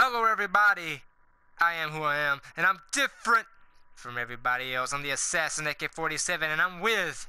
Hello, everybody. I am who I am, and I'm different from everybody else. I'm the assassin AK-47, and I'm with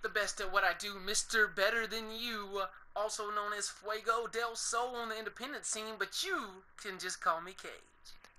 the best at what I do, Mr. Better Than You, also known as Fuego del Sol on the independent scene, but you can just call me Kage.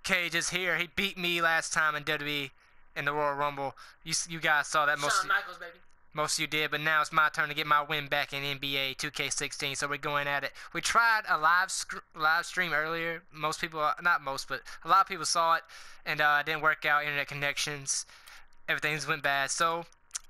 Kage is here. He beat me last time in WWE in the Royal Rumble. You you guys saw that most. Shawn Michaels, baby. Most of you did, but now it's my turn to get my win back in NBA 2K16. So we're going at it. We tried a live live stream earlier. Most people, not most, but a lot of people saw it, and uh, it didn't work out. Internet connections, everything's went bad. So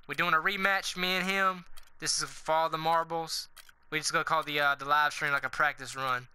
we're doing a rematch, me and him. This is for all the marbles. We just gonna call the uh, the live stream like a practice run.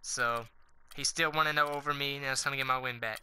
So he's still 1 0 over me, and I'm trying to get my win back.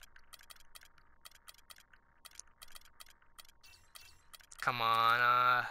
Come on, uh,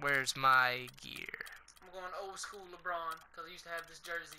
where's my gear? I'm going old school LeBron because I used to have this jersey.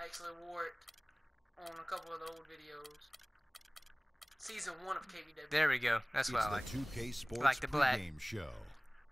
I actually wore it on a couple of the old videos. Season one of KBW. There we go. That's what it's I like. the 2K Sports like the black. game show.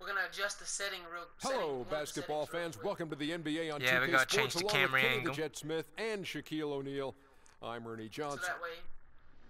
We're gonna adjust the setting real. Hello, setting, one of the basketball fans. Welcome to the NBA on Yeah, 2K we gotta Sports, change the along camera with Kenny angle. the Jet Smith and Shaquille O'Neal. I'm Ernie So Johnson. that way,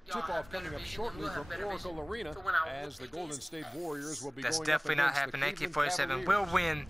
y'all Tip have off coming up shortly and we'll have from Oracle Arena for when I as the Golden. State Warriors will be That's going definitely up not happening. Cleveland AK-47 will win,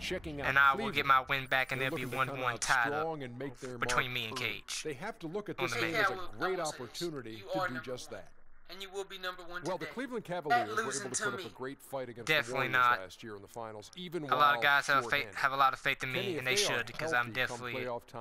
Checking out and I will get my win back, and They're there'll be looking to 1-1 tied up and make their between me and. Kage. They have to look at this game main. as Yeah, a I will- I great will say this. opportunity to do just one. that. And you will be number one Well, the. Cleveland Cavaliers were able to to put up a great fight against Definitely the Warriors not. last year in the finals, even A lot of guys have faith, have a lot of faith in me, Kenny, and they they should, because I'm definitely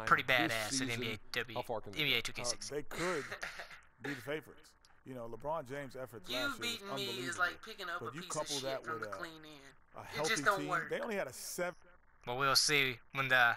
pretty this badass at NBA, W, how far can they NBA 2K6. Uh, they could be the favorites. You know, LeBron James' efforts You last year beating me is like picking up But a you piece couple of that shit from with the a- clean end. A It healthy just don't team. work. They only had a seven. But we'll see when the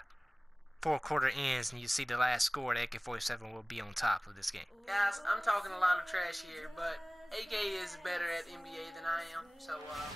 fourth quarter ends and you see the last score. The AK-47 will be on top of this game. Guys, I'm talking a lot of trash here, but AK is better at NBA than I am. So, uh,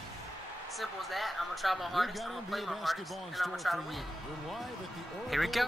simple as that. I'm gonna try my We've hardest. I'm gonna play my hardest, and I'm gonna try to win. you. We're live at the Here we go.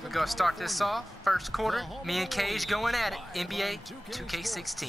Arena in Oakland, We're gonna start this off first quarter. Me and Cage going at it. NBA 2K16.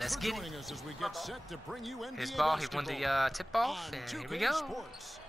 Let's get it. us as we get set to bring you NBA His ball. He won the uh, tip off, and here we go. Sports.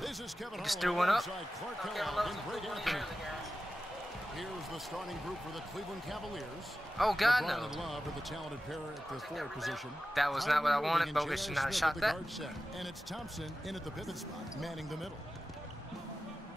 This is Kevin just threw one up. alongside Clark Kevin Kellogg Love's and a Greg good one Anthony. early, guys. Here's the starting group for the Cleveland Cavaliers. Oh God, no! Love the talented pair at the forward position. That was not what I wanted. Bogut should not have shot that. And it's Thompson in at the pivot spot, manning the middle.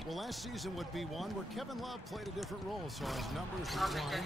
Well, last season would be one where Kevin Love played a different role, so his numbers I'll take declined.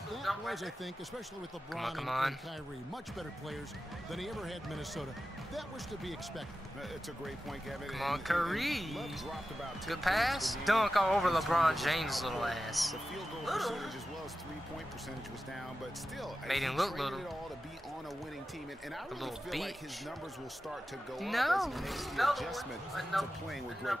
But that was, I think, especially with LeBron come and, on. and Kyrie, much better players than he ever had in Minnesota. That was to be expected. Uh, It's a great point, Kevin. Come on, And- and- Curry. and Love dropped about 10 Good pass. Dunk all over LeBron James' little ass. The field goal Little. percentage as well as three-point percentage was down, but still, Made him look traded little. it all to be on a winning team, and, and I really little feel like his numbers will start to go No. up as he makes the Another adjustment Another to playing with great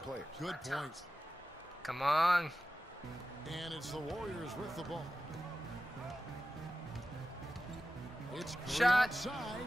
players. Good Not point. Thompson. Come on. And it's the Warriors with the ball. It's Shot. outside.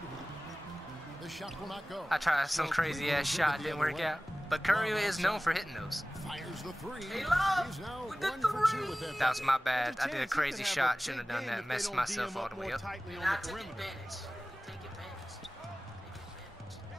The shot will not go. I tried some So crazy ass shot, didn't work way. out. But Curry Love is known for hitting those. Fires the three. Hey, Love, with the one for two three. with that. That was my bad. I did a crazy shot. a Shouldn't have done that. Messed myself all up the way up. tightly And on I the took advantage. Take advantage. Take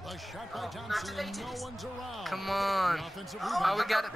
advantage. A shot by Oh, not No one's around. Come on. The Oh, we got it.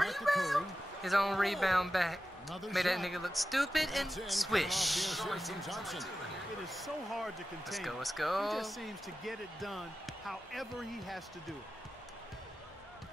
Back to Curry. His own rebound back. Another Made that nigga look stupid and That's in. swish. Coming off the assist from Thompson. It is so hard to contain. Let's go, let's go. He just seems to get it done however he has to do it.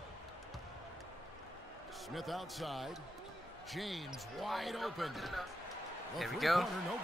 Smith outside. James wide open. The There we go. three-pointer, No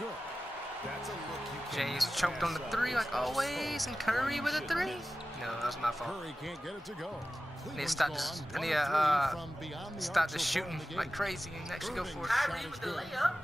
good. That's a look you can James choked on the three like always, and Curry with a three. No, that was my fault. Curry can't get it to go. Need to Cleveland's stop gone this. I need to three uh, from beyond the stop arc the so far in shooting like crazy and actually go for it. Shot Kyrie with the layup.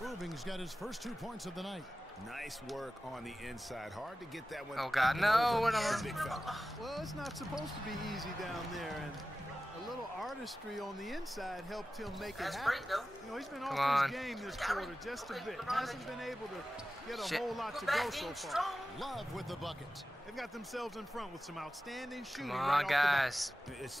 Irving's got his first two points of the night. Nice work on the inside. Hard to get that one. Oh up God, no! over. What am That's I? a big foul. Well, it's not supposed to be easy down there, and a little artistry on the inside helped him make That's it happen. great, though. You know, he's been Come off on. his game this quarter just a bit. Hasn't been able to get a Shit. whole lot to go so far. strong. Love with the bucket. They've got themselves in front with some outstanding shooting. Come on, off the bat. guys. It's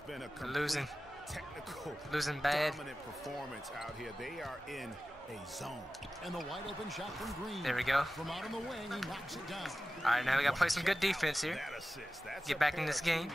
been a losing. technical, Losing bad. dominant performance out here. They are in a zone. And the wide open shot from Green. There we go. From out on the wing, he knocks it down. All right, now we gotta play some good defense here. That assist. That's Get back in this of game.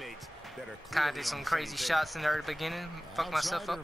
Teammates that are Kind of did some crazy same page. shots in the early beginning. Fuck myself up.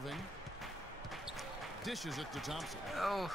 Dishes it to Thompson. Oh,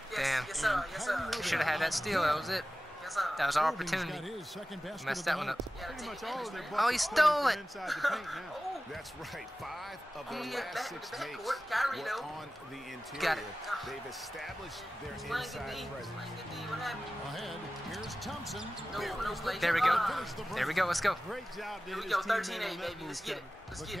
damn. yes sir, yes sir. Should have had that steal. That was it. Yes sir. That was our opportunity. his second basket Messed that one up. Yeah, Pretty take much advantage, all of their man. buckets Oh, he stole from it. Inside the paint now. Oh, That's right. Five of Oh, their yeah, last back- six back mates were though. on the interior. Got it. They've established their slang inside D, presence. slang D. What happened? Ahead. Here's Thompson. No, no play. There we go. Ah, There we go. Let's go. Great job. to Here we go. 13 on 8, baby. Let's get it. Let's The get it.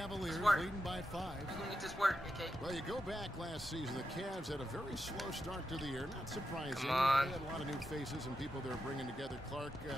Cavaliers Let's work. leading by five. We're gonna get this work, okay? Well, you go back last season, the Cavs had a very slow start to the year. Not surprising. Come on. They had a lot of new faces and people they were bringing together. Clark, uh,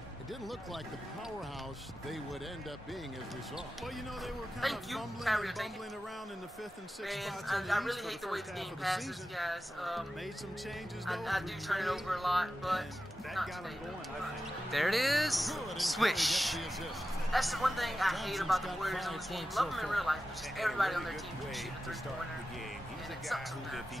it didn't look like the powerhouse they would end up being as we saw. Well, you know, they were kind Thank of you, fumbling Kyrie, and thank bumbling around in the fifth and sixth Man, spots in the I, I East really for hate the the way the game of the passes, guys. Um, Made some changes, though. I, I do turn it over a lot, but that not got today. going, I think. There it is. Good, and Swish. Curry gets the assist. That's the one thing I hate about the Warriors on five this team. Love them in real life, but just everybody on their team can shoot a three start pointer. the game. He's And it sucks sometimes. he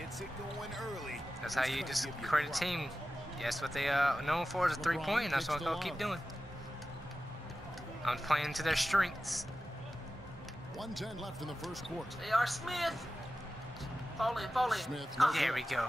gets it going early, That's how you just create a team. Yeah, that's what they uh known for is a three point, and that's what I'm gonna keep doing. I'm playing to their strengths. 110 left in the first quarter. J.R. Smith. Fall in, fall in. Smith, Ah, There we go.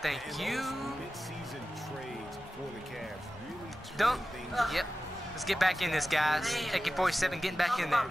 Thank And you. those mid-season trades for the Cavs really turn Dunk. things Ugh. Yep. Let's get back in this, guys. AK-47 getting back in there.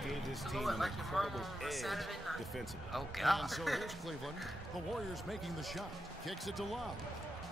About blow a lead, that that's two what I'll do. spot gave this team an like your mama incredible on edge defensively. Oh And so here's Cleveland. The Warriors making the shot. Kicks it to Love.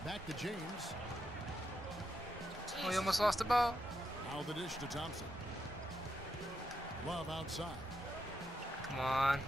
Back to James. Oh, we almost lost the ball. Now the dish to Thompson. Love outside. Come on.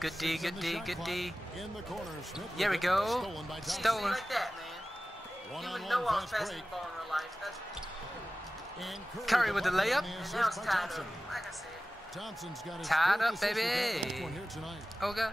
Good D, Six good D, good clock. D. In the corner. Smith There with we go. Stolen by Stolen. Like that, man. One You on would know I was fast passing break. the ball in real life. That's, And Curry with the layup. and and now it's tied up. Like I said. Thompson's got his Tied fourth up, assist with that baby. last here tonight. Oh god.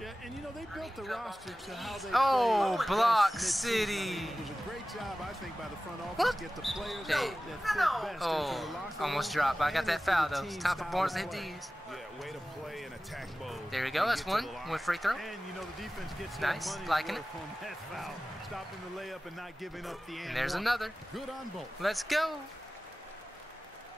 Yeah, and you know, they built the roster to how they Oh, play Block mid-season. City. It was a great job, I think, by the front office What? to get the players Hey. that fit No, no. best Oh, the almost dropped, but I got that foul though. It's time for style Barnes to hit play. these. Yeah, way to play in attack mode. There we go. That's one. the. One free throw. And you know the defense gets Nice, liking worth on that foul, stopping the layup and not giving up the And there's another. Good on both. Let's go.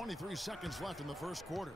23 seconds left in the first quarter.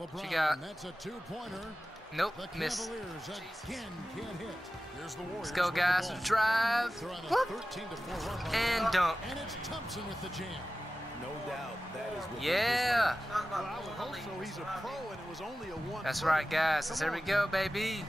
LeBron, got? that's a two-pointer. Nope, The miss. Again can't hit. Here's the Warriors. Let's go, with the guys. Drive. They're on a Whoop. 13 to 4 run And now. dunk. And it's Thompson with the jam. No doubt that is what Yeah. Talk Well, I would hope so. He's a That's pro, and it was only a one. That's play. right, guys. Come So there we go, baby.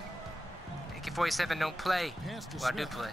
AK-47 don't play. Well, I do play.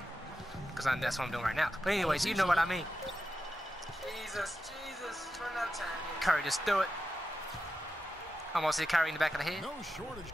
Because that's what I'm doing right now. But anyways, you know what I mean. Jesus, Curry just threw it. Almost hit Curry in the back of the head. No shortage.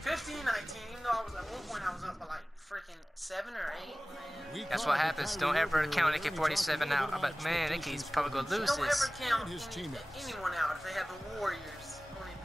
15, 19, even though I was at one point I was up by like freaking seven or eight, man. That's what happens. Don't ever count era, and he AK-47 out. little But bit man, about that kid's expectations probably gonna lose Don't this. ever count And his any- anyone out if they have the Warriors on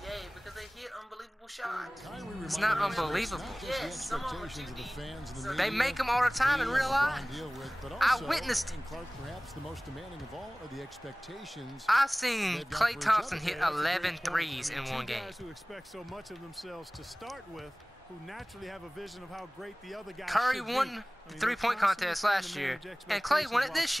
NBA because they hit unbelievable shots. It's not unbelievable. not just Yes, some of them are the too fans and the. They make them all the time in real life. With, but I also, witnessed it. Clark, perhaps the most demanding of all are the expectations. I seen They've got Klay Thompson hit Yeah, that's a great 11 threes in one game. guys who expect so much of themselves to start with, who naturally have a vision of how great the other guy Curry should be. won I mean, the three-point contest last year, and Klay won it expectations this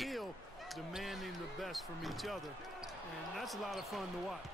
while year. still demanding the best from each other, and that's a lot of fun to watch.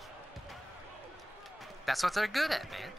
That's what they're good at, man.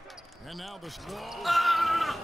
And now the score.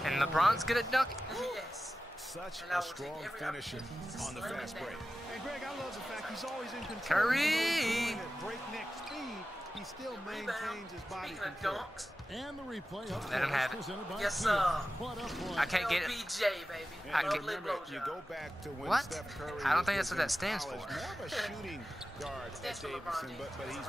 And LeBron's good at dunking. yes. Such And I a will take strong every finisher on the fast down. break. And Greg, I love the fact he's always in control. Curry! Even though he's going at breakneck speed, he still Rebound. maintains his body Speaking of control. dunks, And the replay Let him have it. Yes, sir. What. I can't get it. LBJ, baby. I can't- remember, you go back to when What? Steph Curry I don't think that's what that stands college, for. More of a shooting guard at Stands Davidson, but, but he's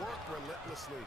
worked relentlessly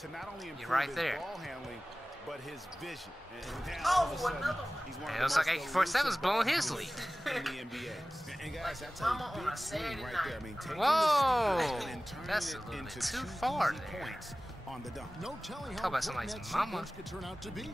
to not only improve right his there. ball handling, but his vision. And oh, now all of a Oh, sudden, another one. he's one it looks like most AK-47 is blowing his lead. in the NBA. And, and guys, that's Mama a on big a swing Saturday right night. there. I mean, taking Whoa, the and turning that's a it little into bit too far there. points on the dunk. No telling Talk how about quick somebody's that mama. sequence could turn out to be.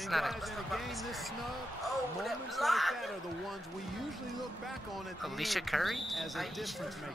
And not a- guys, in a game this snug, Oh, moments block. like that are the ones we usually look back on at the Alicia Curry? as a difference maker.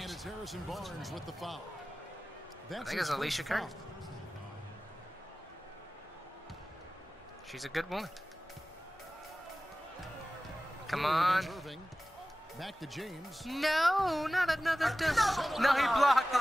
And it's Harrison Barnes with the foul. That's think his it's Alicia first She's a good woman. Come on. Back to James. No, not another dunk. No, he blocked it.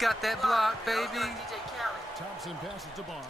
got that block, baby. Thompson passes to Barnes.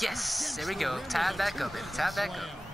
Yes, there we go. Tied back up, baby. Tied back up.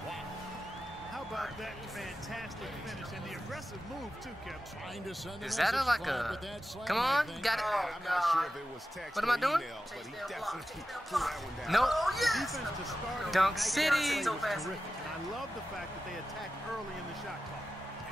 How about that fantastic finish and the aggressive move too, Kevin? Trying to send Is that a, like a? but that slam, Come on, got it. Oh, I'm not sure if it was text What am I doing? email, but he Chase that block, definitely chase that threw block. that one down. Nope. Oh, yes. Defense to start off Dunk City. So fast. I love the fact that they attacked early in the shot clock.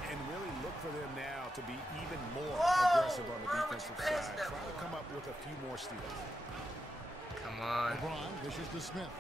And really look for them now to be even more Whoa, aggressive on the defensive side. that Try to come up with a few more steals. Come on. LeBron dishes to Smith.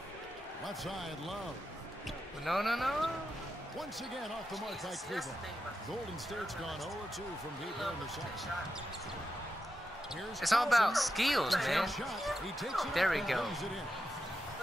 Left side, Love. No, no, no. Once again off the mark by That's Cleveland. thing about this. Golden State's gone 0-2 from deep here in the second. Shot. Here's It's all about skills, man. Shot. He takes it There we go. lays it in.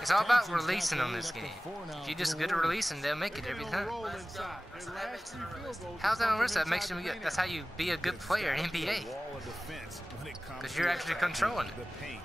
It's all about releasing the on this game. If you for just the good at Warriors. releasing, they'll make it every time. roll Let's inside. go. Their So that last makes it three a field release. goals How's that on come risk? That makes you the get. paint That's how you be a good player in NBA. a wall of defense when it comes 'Cause to you're actually controlling it. The paint,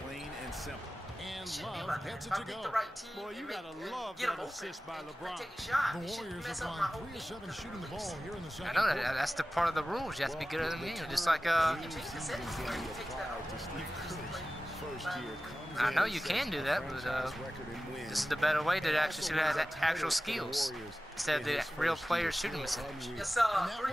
plain and simple. And Shouldn't Love gets it I to go. right Boy, you gotta and love get that 'em open assist by and- and LeBron. Take a shot. The Warriors mess have up my gone whole 3 of 7 shooting the ball here in the I know that. That's the part of the rules. You have to be good at the game. Just like uh, Well, Change the seasons settings can where be you fix that applied to whole Steve thing. Kerr's first year comes I know you can do that, but, uh, franchise record in wins. this is the better way to actually Also who has actual title for the skills instead of the real first player shooting percentage. unreal. Yes, uh, three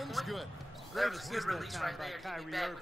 point. good. That was a good release right there. Kyrie Irving.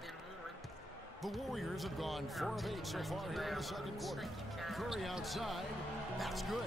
Within one. The Warriors have gone 4 of 8 so far here in the second quarter. Curry outside. That's good.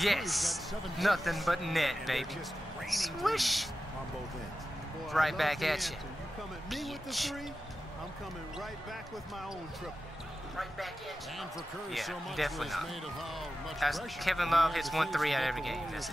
Yes. Nothing but net, baby. Swish. threes on both ends. Boy, Right back at you. You come at me with the three, I'm coming right back with my own triple. Right back at you. And for Curry, Yeah, so much definitely not. made of how much That's- Kevin Love hits one three to out of every game. That's to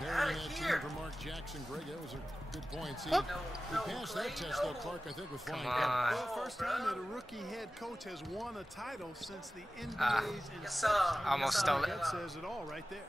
improve. outta that here. team from Mark Jackson, Greg, that was a good point. See, Whoop. he No, passed no, that test, no. though, Clark, I think, with Come flying on. Well, first time that a rookie head coach has won a title since the NBA's Ah. Yes, inception. Almost Yes, stole it. That says it all right there.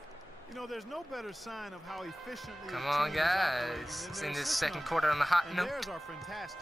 You know, there's no better sign of how efficiently Come on, team is operating guys. It's in this second quarter on the hot note. theirs are fantastic.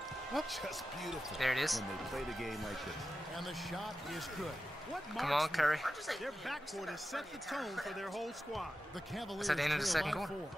Just beautiful. There it is. When they play the game like this. And the shot is good. What Come on. Curry. Why'd you say Their yeah, we still backcourt has set the tone for their whole squad. The Cavaliers at the end of the second quarter. four.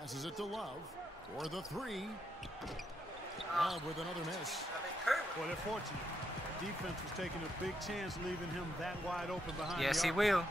Passes it to Love for the three. Love with another miss. I mean, Curry was Well, they're fortunate. The defense was taking a big chance leaving him that wide open behind Yes, he will.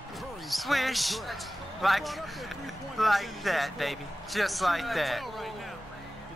Swish. shot is good. Like, Brought up their three-point like that, baby. Just like that. Right now.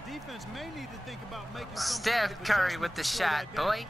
The defense may need to think about making some Steph Curry with the shot, that down. boy.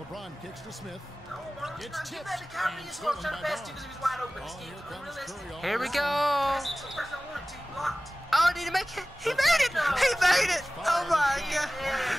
LeBron kicks to Smith. No, why don't you It's not give tipped that to Kyrie? and It's what I'm stolen to pass to because he was wide open. Oh, here comes. Curry. Here we alone. go. Pass the person I wanted to. Blocked. Oh, did he make it? He made it! He made it! Oh my god!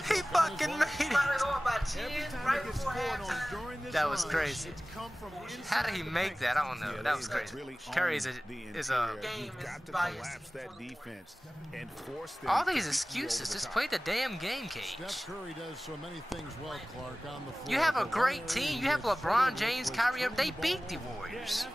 He fucking made it! go up by 10 Every time right it gets before scored on halftime. during this That was crazy. it's come from How did he make that? I don't know. That was crazy. really Curry's a is a. Game You've is got to biased collapse that for the defense and force them All these excuses. Just play the damn game, Kage. Steph Curry does so many things well, Clark, on the floor. You have a but great one team. area You have he LeBron struggled James, with Kyrie. They the beat ball the over. Yeah, Warriors.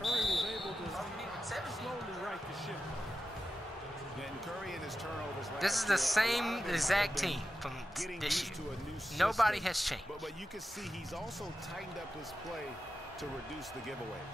And after a slow start, Not Kevin, this to game, the they year in the turnover department, Curry was able to slowly right the ship. Then Curry and his turnovers This is the same lot of them exact team from this year. to a new Nobody has changed. But, but you can see he's also tightened up his play to reduce the giveaways.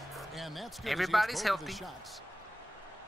And that's good. Everybody's he hits both of his healthy. shots.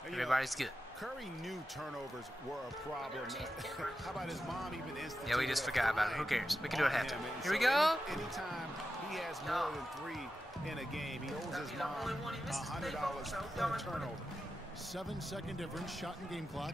And, you know, Everybody's good. Curry knew turnovers were a problem. How about his mom even instituted Yeah, we just forgot about it. Who cares? We can do it on halftime. him. And Here we go. Any, anytime he has more than three in a game, he owes his He's mom only one he misses a hundred big dollars per y'all ain't gonna- turnover. Seven second difference, shot and game clock.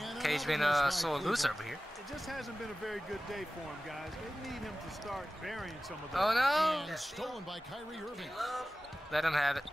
And Kage been miss uh, by so over here. It just hasn't been a very good day for him, guys. They need him to start burying some of those. Oh no! And stolen by Kyrie Irving. Let him have it.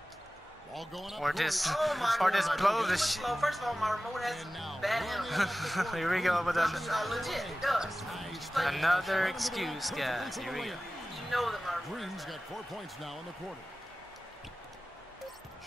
Ball going up Or just, Oh or just blow the shit. of First of all, my remote has And now bad running handling. up the court. Here we go with Uh, another, legit, it does. Nice Like, another Right into the rack, excuse, perfectly guys. Here we go. Layup. You know that my remote Green's has got four points now in the quarter.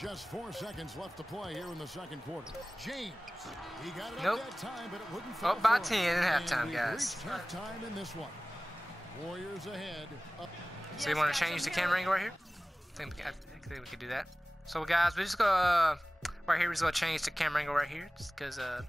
Just four seconds left to play here in the second quarter. James, he got it Nope. up that time, but it wouldn't fall Up by for 10 at And halftime, we've guys. reached halftime in this one. Warriors ahead. Up So you want to change the camera angle right here? I think we can, I think we could do that. So guys, we just go uh, right here. We're just gonna change the camera angle right here, just because uh,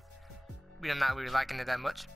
we're not really liking it that much.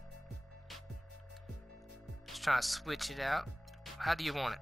Just trying to switch it out. How do you want it?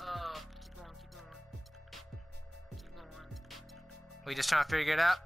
Uh, keep going, keep going. Keep going. We just trying to figure it out.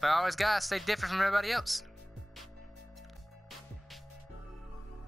But I always gotta stay different from everybody else.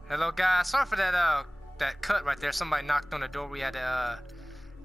Hello, guys. Sorry for that uh that cut right there. Somebody knocked on the door. We had to uh,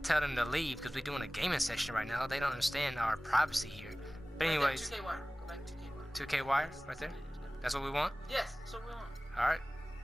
tell them to leave because we're doing a gaming session right now. They don't understand our privacy here. But Right there, anyways, 2K wire. Go back 2K wire. 2K wire right there. That's what we want. Yes, that's what we want. All right,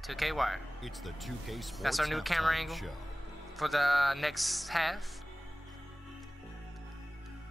2K wire It's the 2K Sports That's our new camera angle. Show. for the next half.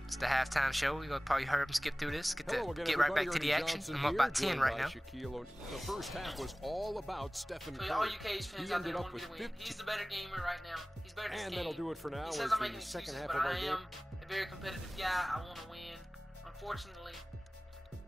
It's the halftime show. We're gonna probably hurry up and skip through this. Get to Hello again, get right everybody. back to the action. Johnson I'm up here, about 10 right now. Shaquille the first half was all about Stephen So all Curry. you Kage fans He out there ended up want me to with win. 50. He's the better gamer right now. He's better than And that'll do it for now He says I'm making the second excuses, half but of our I game. am a very competitive guy. I want to win. Unfortunately,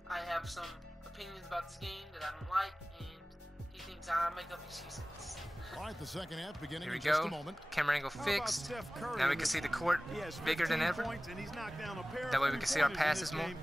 I have some opinions about this game that I don't like, and he thinks I make up excuses. All right, the second half beginning Here we in just go. a moment. Camera angle fixed. Now we can see the court bigger than ever. And he's down a pair That way we can see our passes more. game.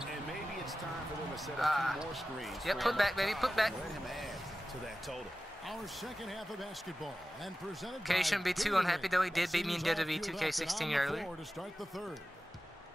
And maybe it's time for them to set a Ah. more screens. Yep, put back, baby, put back. Let him add to that total. Our second half of basketball and presented Okay, by shouldn't be too unhappy though. He did beat me in Seniors all WWE fueled up and 2K16 on earlier. To start the third.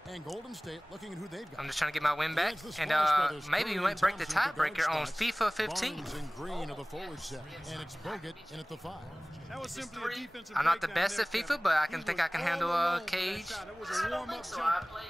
And Golden State looking at who they've got. I'm just trying to get my win back. And uh, maybe we might break the Thompson at the guard tiebreaker on. FIFA 15. Barnes Green the forward set, and it's Bogut in at the five. That was simply a defensive I'm not the best at FIFA, but I can think I can handle a cage. shot. It was I a don't think warm-up so. I played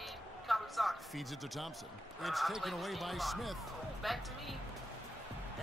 college soccer. Feeds it to Thompson. It's taken away by game a lot. Smith. Back to me.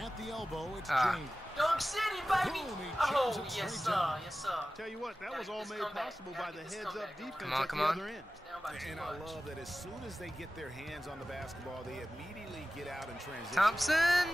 At the elbow, it's Ah. James. Dunk City, baby. Oh, yes, sir. Yes, sir. Tell you what, that Gotta was all made comeback. possible by the heads-up comeback going. defense Come on, at come the on. other end. It's down And I love that as soon as they get their hands on the basketball, they immediately get out and transition. Thompson.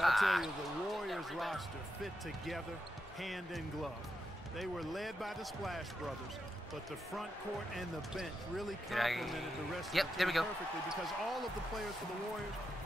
I'll Ah. tell you, the Warriors roster fit together hand in glove. They were led by the Splash Brothers, but the front court and the bench really Did I- complemented the rest Yep, of the there we team go. perfectly because all of the players for the Warriors were extremely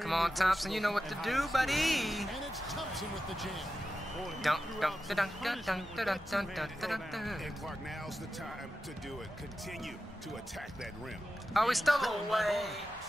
Come on, Thompson. You know what to do, buddy. And it's Thompson with the jam. skilled. Boy, he Dunk, dunk, out dunk, dunk, dunk, with dunk, that dunk, two-handed dunk, dunk, dunk. And Clark, now's the time to do it. Continue to attack that rim. Oh, we stole No it. way.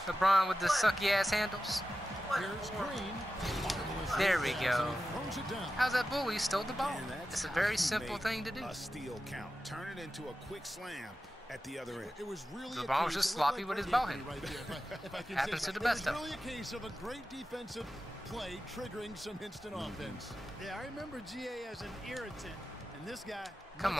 LeBron with the sucky ass handles. What? Here's Green. Marvelous There we go. and he throws it down. How's that bull? He stole the ball. It's a very simple thing to do. A steal count. Turn it into a quick slam at the other end. It was really a LeBron was case- just sloppy like with his ball defense right there, if I- if I can Happens to the best It of was really a case of a great defensive play triggering some instant Mm-hmm. offense. Yeah, I remember GA as an irritant, and this guy. Come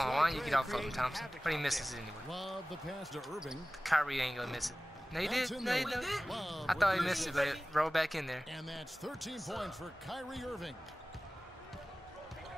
on, like why don't you Greg, get off of him, Thompson? But he misses it anyway. Love the pass to Irving. Kyrie ain't gonna miss it. No, he did. in No, he did. I thought he missed it, but it rolled back in there. And that's 13 points for Kyrie Irving.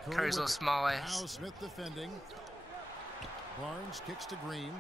Curry Curry's little it. small Now ass. Smith defending. Barnes kicks to Green.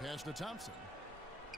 Pass to Thompson.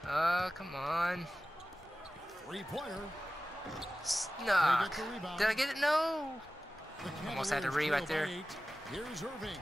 Oh, come on. Three-pointer. Snuck. They get the rebound. Did I get it? No. Almost had to Cavaliers read right there. Here's Irving.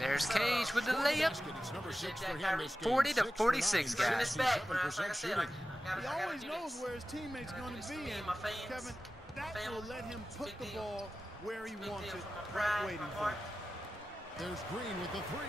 There's Kage with the layup. basket. It's number six Jack for him Kyrie. this game. 40 to 46, guys. back, man. Like I 67% said, I, shooting. I gotta, He always knows where his teammates going to be, and and my fans. Kevin, that will let him put the ball where he wants it, for my right pride, waiting for it. There's Green with the three.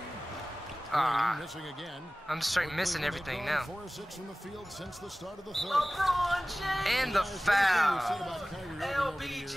Ah, Green missing again. I'm straight missing everything now. Four or six from the field since the start of the third. LeBron James. And the Guys, what have you said foul. about Kyrie Irving over the years?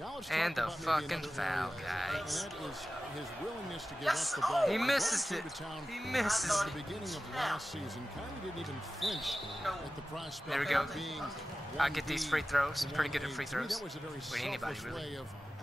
LBJ. And the fucking foul, area, guys. That is his willingness to give Yes. up the ball. He Going misses it. the town He since misses the it. beginning of last season. Kyrie didn't even flinch at the prospect There we go. I'll get these free throws. to Pretty good at free throws. That was a very With anybody, really.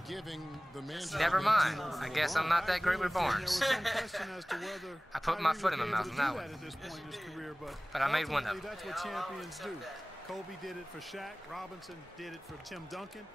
Way of giving the Manchester Never mind. I guess I'm not that great with There Barnes. some question as to whether I put my foot in my mouth able on that one. at this point in his career, but, But I made one of ultimately, That's what Yeah, I'll- I'll champions do. that. Kobe did it for Shaq. Robinson did it for Tim Duncan,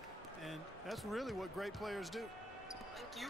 and that's really what great players do. Thank you.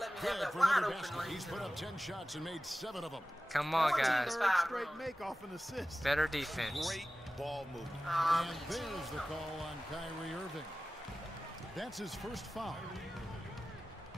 Let me have that for wide another open basket. lane. He's put up 10 shots and made seven of them. Come on, guys. is Third five, straight make off an assist. Better defense. Great ball movement. Um, And there's the call on Kyrie Irving. That's his first foul.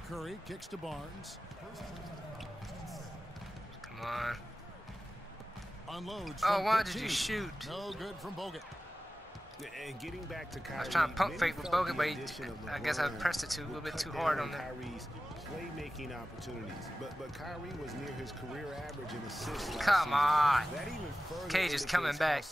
Curry kicks to Barnes. Come on. Unloads. Oh, from why did you shoot? No good from Bogut. And getting back to Kyrie, was trying to pump many fake with felt Bogut, but he- I guess I pressed it too- a little bit too hard on there. Kyrie's playmaking opportunities, but but Kyrie was near his career average in assists. Come on. That even further Kage is coming back.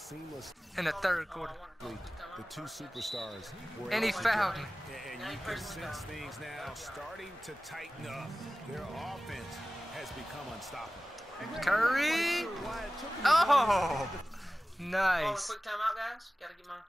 In the third quarter. the two superstars were. And he fouled play. me. And, and you can sense things now starting to tighten up. Their offense has become unstoppable. Curry. Why it took him Oh, nice. quick timeout, guys. Gotta get my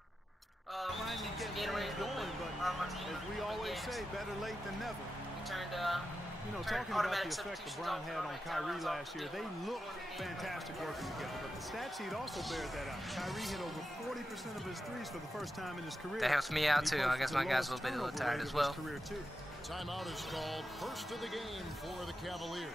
uh, Trying to get Gatorade going, but Uh, as we always say, better late than never. We turned uh, You know, talking about the effect substitutions LeBron had on automatic Kyrie last year, they one- looked fantastic working together. But the stat sheet also bears that out. Kyrie hit over 40% of his threes for the first time in his career. That helps me out too. I guess my guys will be a little turnover tired as of well. career too. Timeout is called first of the game for the Cavaliers.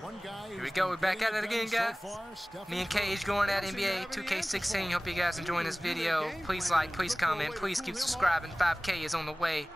One guy Here we go. We're back at it again, done so guys. far, Me and Curry. Kage going at NBA 2K16. Hope you guys enjoying this video. Please like, please comment, please keep subscribing. 5K is on the way.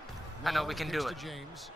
I know we can do it. James.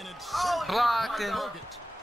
And it's Oh, Blocked him.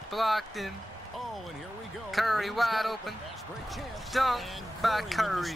Blocked him. Oh, and here we go. Curry wide open. but fast break chance. Dunk by Curry.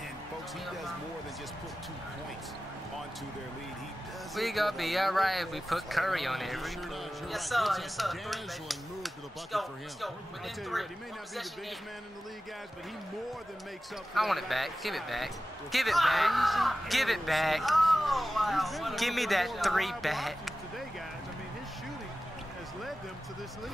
And folks, he does more than just put two points onto their lead. He does We it gonna be alright if we put. Curry on every Sure does. You're Yes, sir. Yes, sir. Three, move to the Let's bucket go. for him. Let's go. I'll Within tell you three. what, he may not be the biggest man in the league, guys, but he more than makes up I want it back. Give it back. Give it back. Give it back. Wow. He's What been a- Give me that of the three reliable back. options Today, guys. I mean, his shooting has led them to this lead.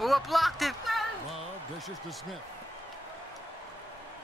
Oh, I blocked him. Love dishes to Smith.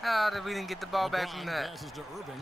How did we didn't get the ball back from that? passes to Irving.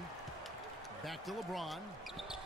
Back to LeBron.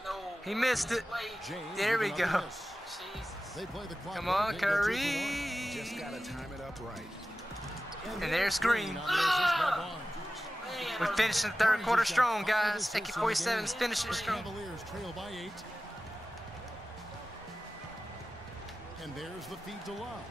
No. He missed it. James. There we go. Jesus. They play the clock. Come on, They go two for one. Just Curry. gotta time it up right. And there's Green. on the assist by ah! Barnes. Man, We're those- finishing the third quarter Barnes has got strong, guys. assists in the AK-47's game. finishing strong. Cavaliers trail by eight. And there's the feed to Love.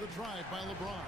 The drive by LeBron.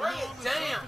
Lay it down.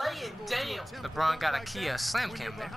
Lay it down. LeBron got a Kia slam cam there.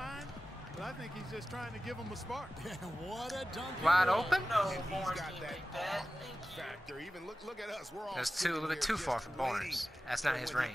Behind, But I think he's just trying to give him a spark. what a dunk. Wide open. No, And he's Barnes got that make that. Thank you. factor. Even look, look at us. We're all That's too- a little bit too far just for Barnes. That's not his range.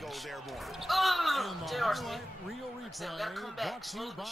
Oh, And the J.R. Smith. highlight reel said, replay we gotta come back brought to you by.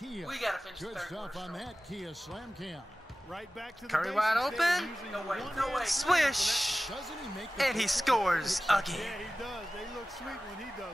Kia. We gotta finish Good stuff on that Kia slam cam. Right back to the Curry wide open. No way, no way. Swish. He make the And he scores again. he does. They look sweet when he does it.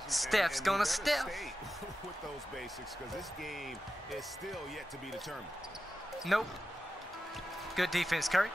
Steph's And gonna step. with those basics because this game is still yet to be determined. Nope. Good defense, Curry.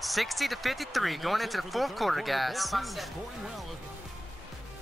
60 to 53, going into the fourth third quarter, Both guys. teams scoring well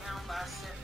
Down by seven.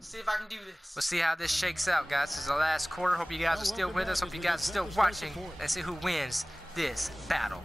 See if I can do this. We'll see how this shakes out, guys. This is the last quarter. Hope you guys are still with us. Hope you guys are still watching. Let's see who wins this battle.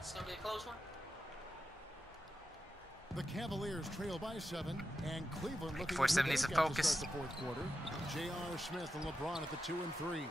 It's gonna be a close one. The Cavaliers trail by seven, and Cleveland looking who seven they've needs to focus. the fourth quarter. J.R. Smith and LeBron at the two and three.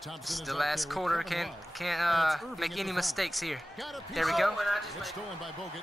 Thompson This is the last quarter. Can't can't uh, make any mistakes here. A There we go. it. When I just It's stolen by Bogut.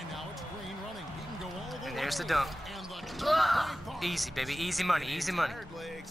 And now it's Green running. He can go all the And way. there's the dunk. The dunk by Barnes. Easy, baby. Easy money. Easy money.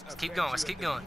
Let's keep going, let's keep going.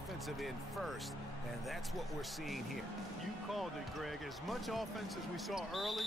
Defensive end first, and that's what we're seeing here. You called it, Greg. As much offense as we saw early.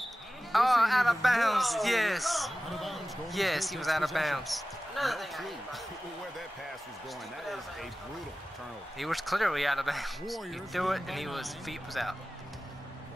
Oh, out of bounds. Yes. Out of bounds. Golden Yes, he was out of bounds. Another No thing I clue hate about it. where that pass was going. That is a brutal turnover. He was clearly out of bounds. He Warriors threw it and he was feet was out.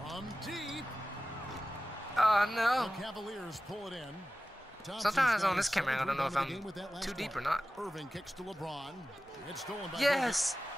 From deep. Oh The no. Cavaliers pull it in. Thompson's Sometimes on this camera, I don't know if rebound of the I'm game with that last too deep or not. Irving kicks to LeBron. It's stolen by Yes. Bogut.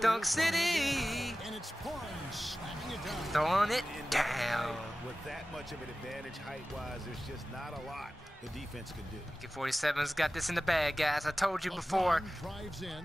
Dunk City. again, And it's Barnes slamming it down. Throwing it down. With that much of an advantage height-wise, there's just not a lot the defense can do. AK-47's got this in the bag, guys. I told you before, drives in.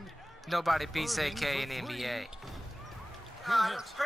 nobody beats AK in for the. NBA.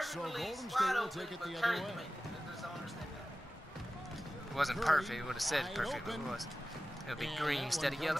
So Golden State will take it the other way. it. I just don't understand that. It wasn't perfect. It would have said perfect, but it open. was. It'll be green instead of one yellow.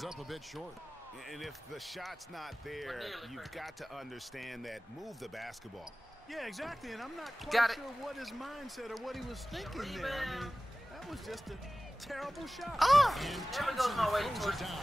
Comes up a bit short. And if the shot's not there, you've perfect. got to understand that move the basketball. Yeah, exactly. And I'm not quite Got it. sure what his mindset or what he was thinking there. I mean, that was just a terrible shot. Oh! And Never goes my way Thompson towards throws down.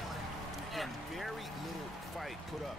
And very little fight put up.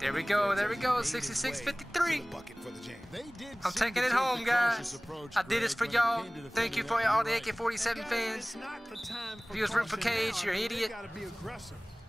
There we go, there we go, made his 66-53. bucket for the jam. They did I'm taking it home, guys. approach, I did this for y'all. Thank you for that all the. AK-47 fans. it's not the time for If you was rooting for Kage, now. you're I an mean, they idiot.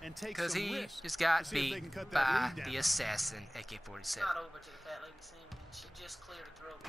Gotta be aggressive and take Because he risks just got see if they beat can cut that by the assassin AK-47. Not over to the fat lady singing. She just cleared her throat.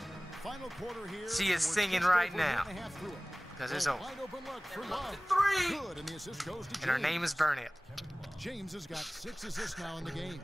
Final quarter here. She is singing right over a minute now. and a half through it. Because it's over. open look for And Love. three. Good, and the assist goes to And her name is Burnett. James has got six assists now in the game.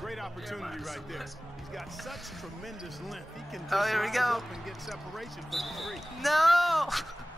Great opportunity right there. He's got such tremendous length. He can oh, just Oh, here we go. and get separation for the three. No!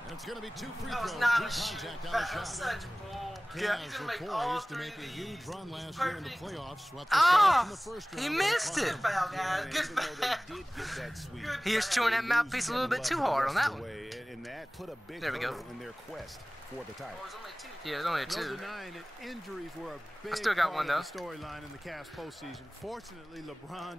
And it's going to be two free That throws, was not a shoot. That was shot. such bull. Yeah. He's Cavs gonna were make all poised to three make a of huge these. run last year in the Perfect. playoffs. Swept the Ah, Celtics in the first he round. missed But it. Good foul, guys. And Good even though foul. they did get that sweep, Good He was foul. chewing that they mouthpiece a lose little bit Kevin too Love hard the on rest that of the one. way, and- And that put a big There we go. hurdle in their quest for the title. Oh, it's only two. Yeah, there's only a No two. denying it, injuries were a big still got part one, of the storyline in the Cavs postseason. Fortunately, LeBron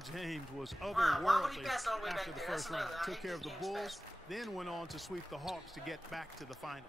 James was Wow, why would he otherworldly pass all the way after back the there? first That's round. another- I Took hate care of these the games Bulls, fast. then went on to sweep the Hawks to get back to the finals.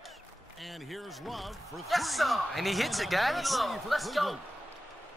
And here's Love for three. Yes, sir. And he hits it, guys. three Love, for let's go. Cleveland.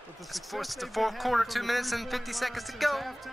But the Let's force the fourth quarter, two minutes and 50 seconds to go. since halftime,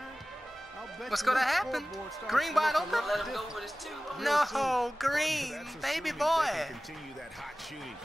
I'll bet What's gonna happen? Green to wide open? Let him go with his two. No, But Green, baby boy. They can continue that hot shooting.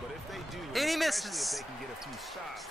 But if they do, And he misses. if they can get a few stops,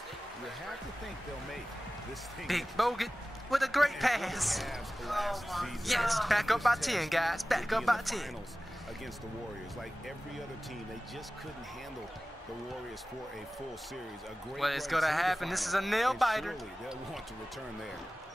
have to think they'll make this. Big Bogut with a great And for the pass. Oh, Yes, back up by 10, guys. Back up by 10. finals Against the Warriors, like every other team, they just couldn't handle the Warriors for a full series. A great Well, it's gonna happen. This is a nail biter. They'll want to return there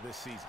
this season.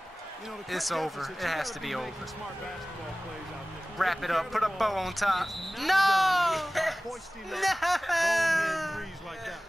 You know, It's over. It has gotta to be over. smart basketball plays out there. Wrap it care up. Put a bow on top. No! done by hoisting up bonehead No! threes like that.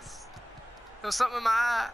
There was something in my eye.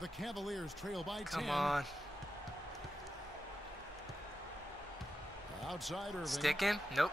The Cavaliers trail by 10. Come on. Outside Irving. Stick him? Nope.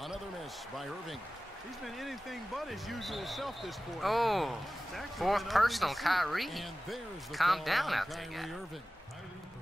Another miss by Irving. He's been anything but his usual self this quarter. Oh, It's actually fourth been ugly to personal, see. Kyrie. And there's the Calm down on out there, Kyrie guy. Irving.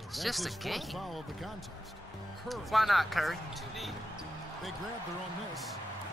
It's That's just a game. foul of the contest. Why not, Curry? They grabbed their own miss.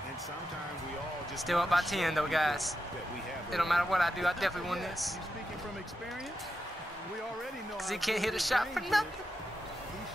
And sometimes we all just Still up by 10 though, guys. that we have It don't matter what I do, I definitely win Yes, this. Speaking from experience. We already know Cause he can't hit a shot for nothing.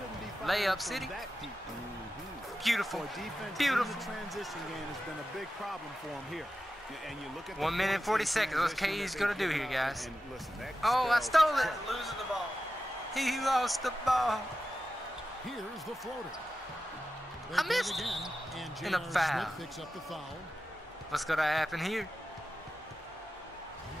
He shouldn't be Layup city. Mm-hmm. Beautiful. For defense in Beautiful. transition game has been a big problem for him here. And you look at One minute, 40 in seconds. What's transition KD's that gonna do here, guys? listen, Oh, I stole it. Losing the ball. He lost the ball. Here's the floater. They I missed. again, and And a J.R. foul. Smith picks up the foul. What's gonna happen here?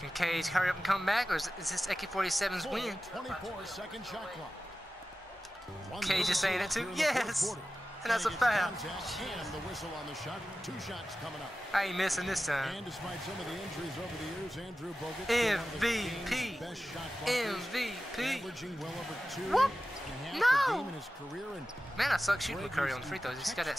Can Kage hurry up and come back, or is, is this AK-47's win? 24 second shot clock. Kage is saying it too. here in the fourth Yes. And that's a foul. And the whistle on the shot. Two shots coming up. I ain't missing this time. And despite some of the injuries over the years, Andrew Bogut still one of the MVP. game's best shot blockers, MVP. averaging well over two Whoop. And a half No. a game in his career. And Man, I suck shooting with Curry on the free and throws. He's got that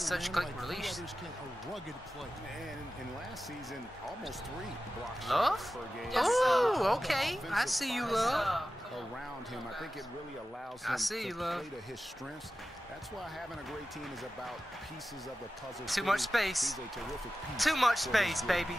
such quick like release. others can. A rugged play. And last season, almost three block Love? shots. Yes, Oh, okay. I see you, love. sir. Come on. around him. I think it really allows I him see to you, love. play to his strengths. That's why having a great team is about pieces of the puzzle. Too much space. He's a terrific piece Too much space, baby.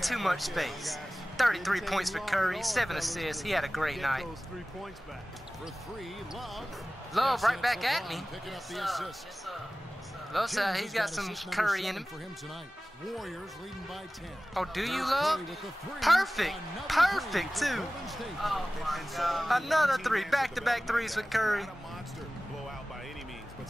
Too much space. 33 points for Curry, 7 assists. He had a great night. three points back. For three, Love. Love right back at me. LeBron Picking up the Yes, sir. assist. Yes, sir. Yes, sir. Love said James he's has got some Curry in him. For him tonight. Warriors leading by 10. Oh, do you, love? with the three. Perfect. Perfect, too. Oh my God. Another three, back-to-back the threes with. Curry. Not a monster blowout by any means, but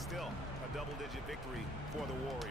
still a double-digit victory for the Warriors.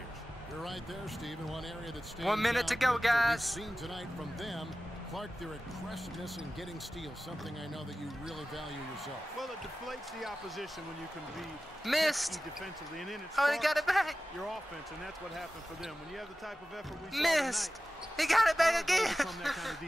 You're right there, Steve. In one area that stands One minute to go, guys. We've seen tonight from them. Clark, their aggressiveness in getting steals, something I know that you really value yourself. Well, it deflates the opposition when you can be Missed. defensively, and then it Oh, he got it back. your offense, and that's what happened for them. When you have the type of effort we saw Missed. tonight, He got it back again. kind of.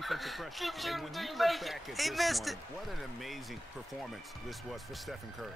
Keep shooting when you you make it. He missed one, it. what an amazing performance this was for Stephen Curry.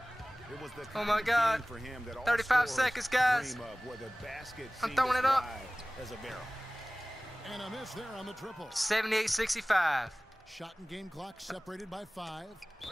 It was the Oh my God. game for him that all 35 scorers seconds, guys. dream of, where the basket I'm seemed throwing as it up. wide as a barrel. And a miss there on the triple. 78-65. Shot and game clock separated by five.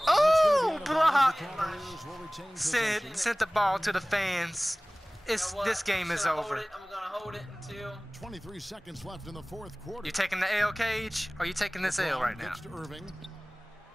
Oh, That's gonna be out of bounds. block. The Cavaliers will retain Sent, sent the ball to the fans. It's You know this game is Should I over. it? I'm gonna hold it until 23 seconds left in the fourth quarter. You taking the L cage, or you taking this L right now? Pitch to Irving.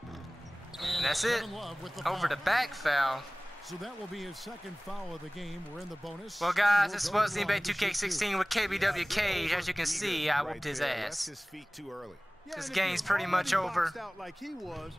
And that's it. Kevin Love with the Over the back foul. So that will be his second foul of the game. We're in the bonus. Well, guys, we'll this was to NBA Love to shoot two. 2K16 with KBW Kage. As you can see, I Right whooped his there, ass. his feet too early. Yeah, This game's pretty much over. Out like he was,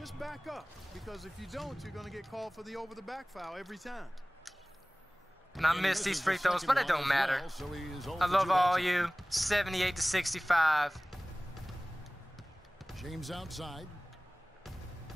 just back up because if you don't, you're going to get called for the over the back foul every time. And I And he missed these misses free throws, but it don't matter. well, so he is 0 I love all you. 78 to 65. James outside.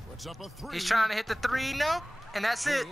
Puts up a three. He's trying to hit the three. No. And that's it.